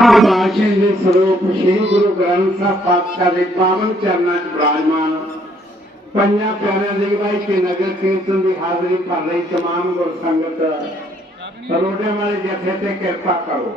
ਬਾਸ਼ੇ ਦੇ ਸਰੂਪ ਸ੍ਰੀ ਗੁਰੂ ਗ੍ਰੰਥ ਸਾਹਿਬ ਪਾਤਸ਼ਾਹ ਦੇ ਪਾਵਨ ਚਰਨਾਂ 'ਚ ਬਿਰਾਜਮਾਨ। ਪੰਜਾਂ ਪਿਆਰਿਆਂ ਦੀ ਗਵਾਹੀ ਕੇ ਨਗਰ ਕੀਰਤਨ ਦੀ ਹਾਜ਼ਰੀ ਭਰ ਰਹੀ ਤਮਾਮ ਗੁਰ ਰੋਡੇ ਵਾਲੇ ਜਥੇ ਤੇ ਕਿਰਪਾ ਕਰੋ।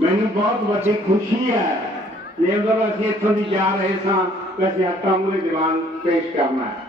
ਮੈਨੂੰ ਬਹੁਤ ਵੱਡੀ ਖੁਸ਼ੀ ਹੈ। ਜਦੋਂ ਅਸੀਂ ਇੱਥੋਂ ਦੀ ਜਾ ਰਹੇ ਸਾਂ ਕਿ ਅਸੀਂ ਆਟਾ ਮੂਰੇ ਦੀਵਾਨ ਪੇਸ਼ ਕਰਨਾ ਹੈ।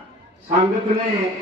ਸੰਗਤ ਨੇ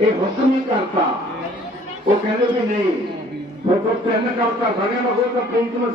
ਇਹ ਹੁਕਮ ਹੀ ਕਰਤਾ। ਉਹ ਕਹਿੰਦੇ ਵੀ ਨਹੀਂ ਹੁਕਮ ਤਿੰਨ ਕਰਤਾ ਸਾਰਿਆਂ ਲਗੋ ਤਾਂ ਪ੍ਰੀਤ ਨੂੰ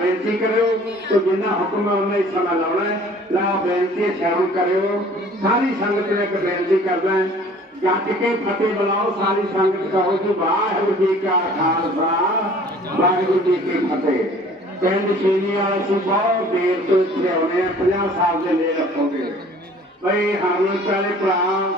ਬੇਨਤੀ ਕਰਿਓ ਤੇ ਜਿੰਨਾ ਹੁਕਮ ਹੈ ਉਹਨਾਂ ਹੀ ਸਮਾਂ ਲਾਉਣਾ ਹੈ। ਲਾ ਬੇਨਤੀ ਸ਼ਰਮ ਕਰਿਓ। ਸਾਰੀ ਸੰਗਤ ਨੇ ਇੱਕ ਬੇਨਤੀ ਕਰਦਾ ਹੈ ਗੱਜ ਕੇ ਫਤਿਹ ਬੁਲਾਓ, ਸਾਰੀ ਸੰਗਤ ਕਹੋ ਜੀ, ਵਾਹਿਗੁਰੂ ਜੀ ਕਾ ਖਾਲਸਾ, ਵਾਹਿਗੁਰੂ ਜੀ ਕੀ ਫਤਿਹ। ਪਿੰਡ ਸ਼ੀਨੀ ਅਸੀਂ ਬਹੁਤ ਦੇਰ ਤੋਂ ਇੱਥੇ ਆਉਣੇ ਆ 50 ਸਾਲ ਦੇ ਨੇੜੇ ਰੱਖੋਗੇ। ਬਈ ਹਰਮਨ ਪਿਆਰੇ ਭਰਾ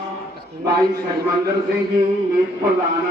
ਭਾਈ ਸਰਮੰਦਰ ਸਿੰਘ ਜੀ, ਮੀਤ ਪ੍ਰਧਾਨ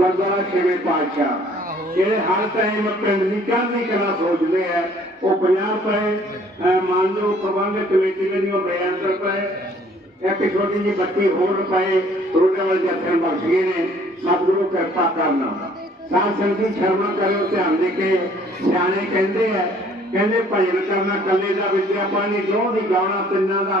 ਗੁਰਦੁਆਰਾ ਛੇਵੇਂ ਪਾਤਸ਼ਾਹ। ਜਿਹੜੇ ਹਰ ਟਾਈਮ ਪਿੰਡ ਦੀ ਚੜ੍ਹਦੀ ਕਲਾ ਸੋਚਦੇ ਆ ਉਹ 50 ਰੁਪਏ ਅਹ, ਮਾਨਯੋਗ ਪ੍ਰਬੰਧਕ ਕਮੇਟੀ ਦੇ ਉਹ ਬੇਅੰਤ ਰੁਪਏ ਇੱਕ ਛੋਟੀ ਜਿਹੀ ਬੱਤੀ ਹੋਰ ਰੁਪਏ ਰੋਡੇ ਵਾਲੇ ਜੱਥੇ ਨੂੰ ਬਖਸ਼ ਗਏ ਨੇ ਸਤਿਗੁਰੂ ਕਿਰਪਾ ਕਰਨਾ। ਸਾਧ ਸੰਗਤ ਸ਼ਰਮਾ ਕਰਿਓ ਧਿਆਨ ਦੇ ਕੇ ਸਿਆਣੇ ਕਹਿੰਦੇ ਆ ਕਹਿੰਦੇ ਭਜਨ ਕਰਨਾ ਕੱਲੇ ਦਾ ਵਿਦਿਆ ਪਾਣੀ ਦੋ ਦੀ ਗਾਉਣਾ ਤਿੰਨਾਂ ਦਾ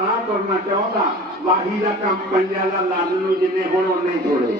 ਰਾਹ ਤੁਰਨਾ ਚਾਹੁੰਦਾ ਵਾਹੀ ਦਾ ਕੰਮ ਪੰਜਾਂ ਦਾ ਲੰਨ ਨੂੰ ਜਿੰਨੇ ਹੁਣ ਉਹਨੇ ਹੀ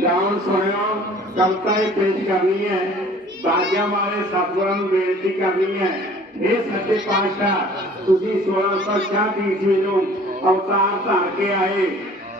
ਥੋੜੇ ਸੁਣਿਓ ਕਵਿਤਾ ਇਹ ਪੇਸ਼ ਕਰਨੀ ਹੈ ਬਾਜਾਂ ਵਾਲੇ ਸਤਿਗੁਰਾਂ ਨੂੰ ਬੇਨਤੀ ਕਰਨੀ ਹੈ ਇਹ ਸੱਚੇ ਪਾਤਸ਼ਾਹ, ਤੁਸੀਂ 1666 ਈਸਵੀ ਨੂੰ ਅਵਤਾਰ ਧਾਰ ਕੇ ਆਏ,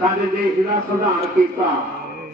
ਸਾਡੇ ਦੇਸ਼ ਦਾ ਸੁਧਾਰ ਕੀਤਾ।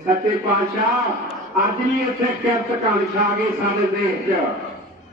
ਸੱਚੇ ਪਾਤਸ਼ਾਹ, ਅੱਜ ਵੀ ਇੱਥੇ ਕਿਰਤ ਕਣ ਛਾ ਗਏ ਸਾਡੇ ਦੇਸ਼ 'ਚ।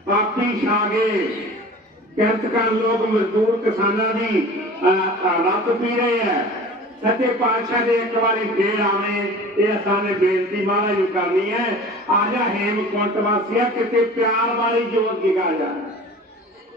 ਪਾਪੀ ਛਾ ਗਏ। ਕਿਰਤ ਕਰਨ ਲੋਕ ਮਜ਼ਦੂਰ ਕਿਸਾਨਾਂ ਦੀ ਰੱਤ ਪੀ ਰਹੇ ਹੈ। ਸੱਚੇ ਪਾਤਸ਼ਾਹ ਦੇ ਇੱਕ ਵਾਰੀ ਫੇਰ ਆਵੇਂ। ਇਹ ਅਸਾਂ ਬੇਨਤੀ ਮਹਾਰਾਜ ਨੂੰ ਕਰਨੀ ਹੈ, ਆ ਹੇਮਕੁੰਟ ਵਾਸੀਆ, ਕਿਤੇ ਪਿਆਰ ਵਾਲੀ ਜੋਤ ਜਗਾ ਜਾ।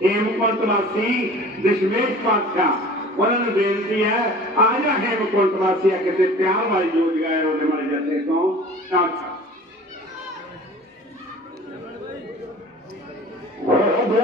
ਹੇਮਕੁੰਟ ਵਾਸੀ, ਦਸ਼ਮੇਸ਼ ਪਾਤਸ਼ਾਹ, ਉਹਨਾਂ ਨੂੰ ਬੇਨਤੀ ਹੈ, ਆ ਹੇਮਕੁੰਟ ਵਾਸੀਆ, ਕਿਤੇ ਪਿਆਰ ਵਾਲੀ ਜੋਤ ਜਗਾਏ ਉਹਦੇ ਮਾਰੇ ਜੱਥੇ ਤੋਂ ਤਾਂ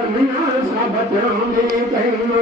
ਦੁਨੀਆ ਸਭ ਚਾਹੁੰਦੀ ਤੈਨੂੰ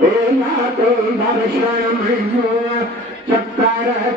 درش چڪري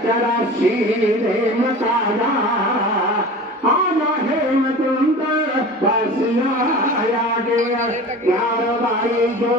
متارا آ نه هيم تم يار بائي جو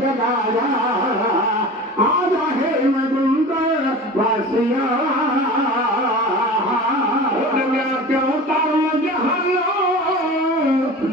جڳايا آ نه هي مسيا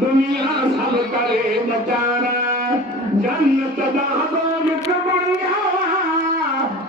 دنيا سڀ ڪري بچا.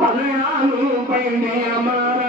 भले आलू पई मे अमार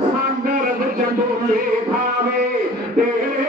सागर चटो लेखे ते